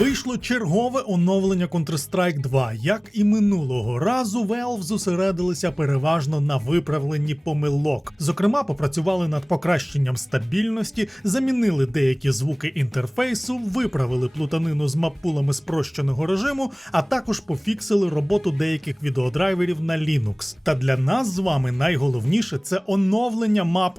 Вийшло чергове оновлення Counter-Strike 2. Як і минулого разу, Valve зосередилися переважно на виправленні помилок. Зокрема, попрацювали над покращенням стабільності, замінили деякі звуки інтерфейсу, виправили плутанину з маппулами спрощеного режиму, а також пофіксили роботу деяких відеодрайверів на Linux. Та для нас з вами найголовніше це оновлення мап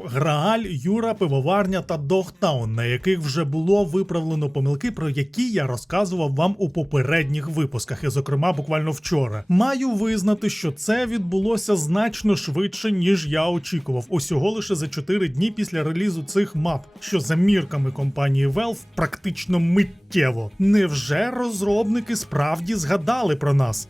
Грааль, Юра, Пивоварня та Догтаун, на яких вже було виправлено помилки, про які я розказував вам у попередніх випусках, і зокрема буквально вчора. Маю визнати, що це відбулося значно швидше, ніж я очікував. Усього лише за 4 дні після релізу цих мап, що за мірками компанії Valve практично миттєво. Невже розробники справді згадали про нас?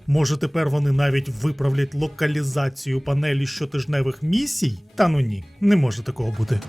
Може тепер вони навіть виправлять локалізацію панелі щотижневих місій? Та ну ні, не може такого бути.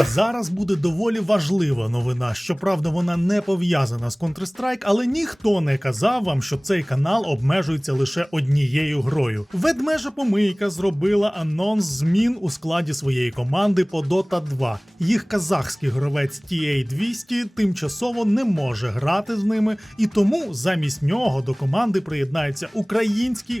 А зараз буде доволі важлива новина. Щоправда, вона не пов'язана з Counter-Strike, але ніхто не казав вам, що цей канал обмежується лише однією грою. Ведмежа помийка зробила анонс змін у складі своєї команди по Dota 2. Їх казахський гравець TA200 тимчасово не може грати з ними, і тому замість нього до команди приєднається український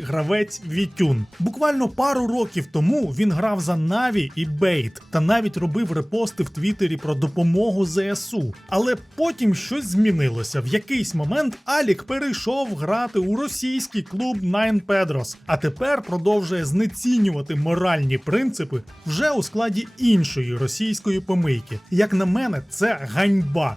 гравець Вітюн. Буквально пару років тому він грав за Наві і Бейт та навіть робив репости в Твіттері про допомогу ЗСУ. Але потім щось змінилося. В якийсь момент Алік перейшов грати у російський клуб Nine Pedros, а тепер продовжує знецінювати моральні принципи вже у складі іншої російської помийки. Як на мене, це ганьба,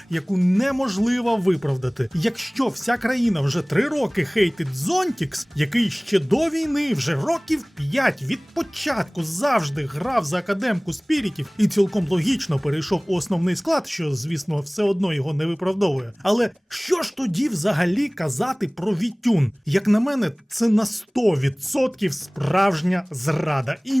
яку неможливо виправдати. Якщо вся країна вже три роки хейтить Зонтікс, який ще до війни, вже років п'ять від початку завжди грав за академку спірітів і цілком логічно перейшов у основний склад, що звісно все одно його не виправдовує. Але що ж тоді взагалі казати про Вітюн? Як на мене, це на 100% справжня зрада і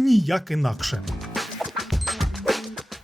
ніяк інакше.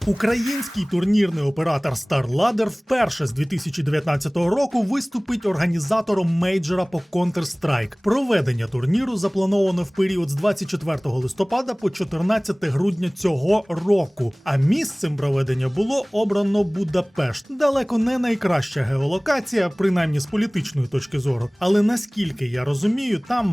Український турнірний оператор StarLadder вперше з 2019 року виступить організатором мейджора по Counter-Strike. Проведення турніру заплановано в період з 24 листопада по 14 грудня цього року. А місцем проведення було обрано Будапешт. Далеко не найкраща геолокація, принаймні з політичної точки зору. Але наскільки я розумію, там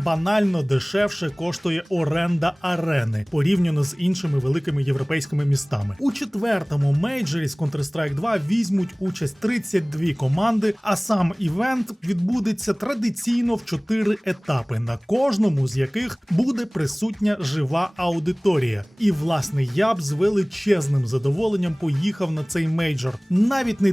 банально дешевше коштує оренда арени порівняно з іншими великими європейськими містами. У четвертому мейджорі з Counter-Strike 2 візьмуть участь 32 команди, а сам івент відбудеться традиційно в 4 етапи, на кожному з яких буде присутня жива аудиторія. І власне я б з величезним задоволенням поїхав на цей мейджор, навіть не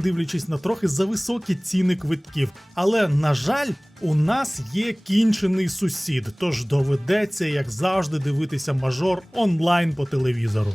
дивлячись на трохи зависокі ціни квитків. Але на жаль. У нас є кінчений сусід, тож доведеться, як завжди, дивитися мажор онлайн по телевізору.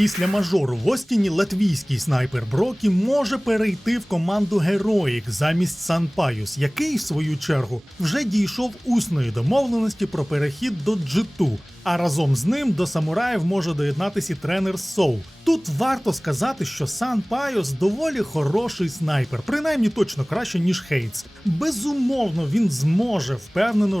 Після мажору в Остіні латвійський снайпер Брокі може перейти в команду Героїк замість Санпаюс, який, в свою чергу, вже дійшов усної домовленості про перехід до G2, а разом з ним до самураїв може доєднатися і тренер Соу. Тут варто сказати, що Сан Пайос доволі хороший снайпер, принаймні точно краще, ніж Хейтс. Безумовно, він зможе впевнено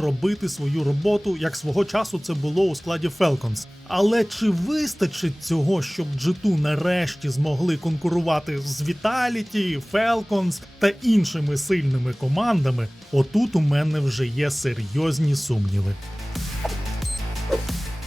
робити свою роботу, як свого часу це було у складі Falcons. Але чи вистачить цього, щоб G2 нарешті змогли конкурувати з Vitality, Falcons та іншими сильними командами? Отут у мене вже є серйозні сумніви.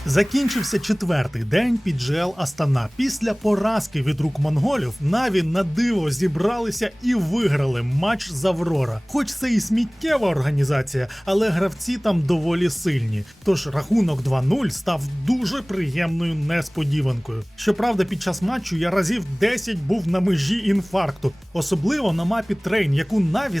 Закінчився четвертий день під GL Астана. Після поразки від рук монголів Наві на диво зібралися і виграли матч з Аврора. Хоч це і сміттєва організація, але гравці там доволі сильні. Тож рахунок 2-0 став дуже приємною несподіванкою. Щоправда, під час матчу я разів 10 був на межі інфаркту, особливо на мапі Трейн, яку Наві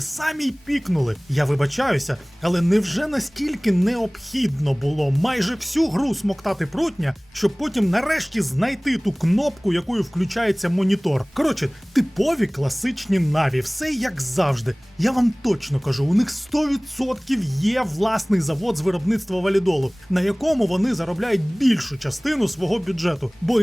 самі пікнули. Я вибачаюся, але невже настільки необхідно було майже всю гру смоктати прутня, щоб потім нарешті знайти ту кнопку, якою включається монітор. Коротше, типові класичні наві, все як завжди. Я вам точно кажу, у них 100% є власний завод з виробництва валідолу, на якому вони заробляють більшу частину свого бюджету. Бо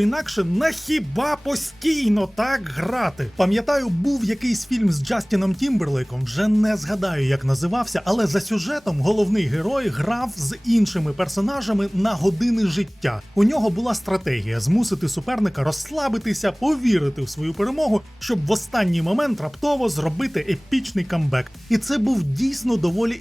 інакше на хіба постійно так грати? Пам'ятаю, був якийсь фільм з Джастіном Тімберлейком, вже не згадаю, як називався, але за сюжетом головний герой грав з іншими персонажами на години ціле життя. У нього була стратегія змусити суперника розслабитися, повірити в свою перемогу, щоб в останній момент раптово зробити епічний камбек. І це був дійсно доволі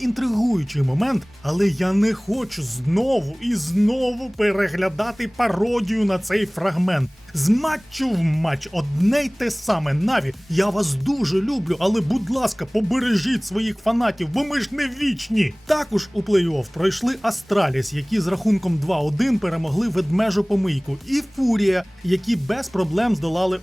інтригуючий момент, але я не хочу знову і знову переглядати пародію на цей фрагмент. З матчу в матч одне й те саме. Наві, я вас дуже люблю, але будь ласка, побережіть своїх фанатів, бо ми ж не вічні. Також у плей-офф пройшли Астраліс, які з рахунком 2-1 перемогли ведмежу помийку, і Фурія, які без проблем здолали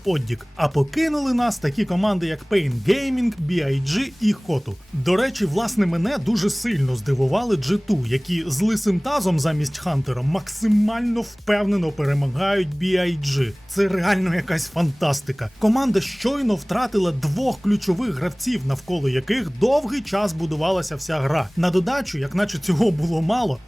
Оддік. А покинули нас такі команди, як Pain Gaming, BIG і Хоту. До речі, власне, мене дуже сильно здивували G2, які з лисим тазом замість Хантера максимально впевнено перемагають BIG. Це реально якась фантастика. Команда щойно втратила двох ключових гравців, навколо яких довгий час будувалася вся гра. На додачу, як наче цього було мало,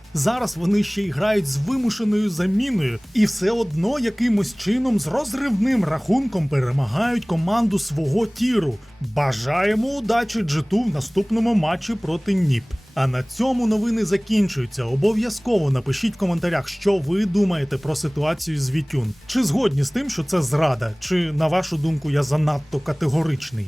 зараз вони ще й грають з вимушеною заміною, і все одно якимось чином з розривним рахунком перемагають команду свого тіру. Бажаємо удачі G2 в наступному матчі проти Ніп. А на цьому новини закінчуються. Обов'язково напишіть в коментарях, що ви думаєте про ситуацію з Вітюн. Чи згодні з тим, що це зрада, чи на вашу думку я занадто категоричний.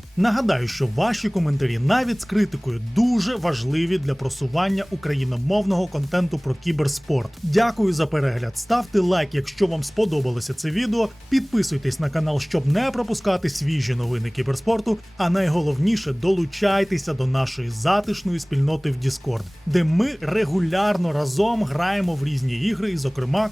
Нагадаю, що ваші коментарі навіть з критикою дуже важливі для просування україномовного контенту про кіберспорт. Дякую за перегляд. Ставте лайк, якщо вам сподобалося це відео. Підписуйтесь на канал, щоб не пропускати свіжі новини кіберспорту. А найголовніше долучайтеся до нашої затишної спільноти в Discord, де ми регулярно разом граємо в різні ігри, і, зокрема,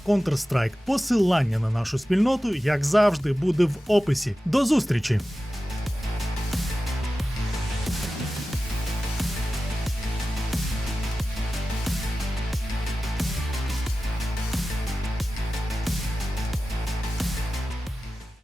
Counter-Strike. Посилання на нашу спільноту, як завжди, буде в описі. До зустрічі!